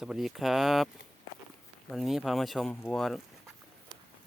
สวัสดีครับ วันนี้พามาชมบัว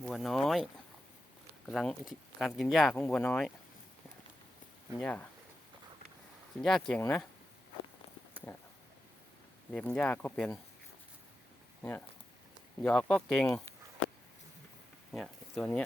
บัวน้อยกำลังการกินหญ้าของบัวน้อยกินหญ้ากินหญ้าเก่งนะเนี่ยเล็บหญ้าก็เป็นเนี่ยหยอกก็เก่งเนี่ยตัวนี้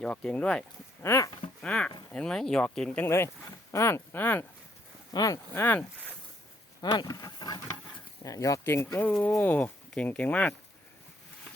หยอกเก่งด้วยอะอะเห็นไหมหยอกเก่งจังเลยอ่านอ่านอ่านอ่านอ่าน หยอกเก่งโอ้เก่งเก่งมาก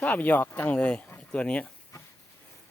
ชอบหยอกจังเลยตัวนี้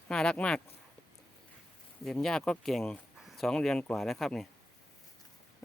น่ารักมากเรียนยาก็เก่งสองเดือนกว่าแล้วครับเนี่ย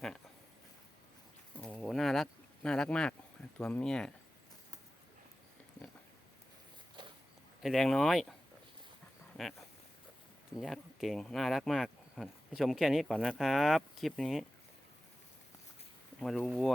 อะโอ้โหน่ารักน่ารักมาก ตัวเมียเนี่ยไอแดงน้อยอะเรียนยาก็เก่ง น่ารักมากอะไปชมแค่นี้ก่อนนะครับ คลิปนี้ มาดูวัว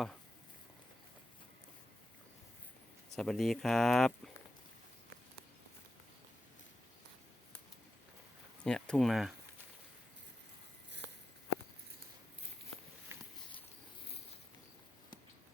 สวัสดีครับ เนี่ย ทุ่งนา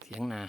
เสียงนา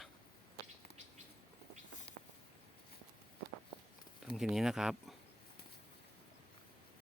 ทำแค่นี้นะครับ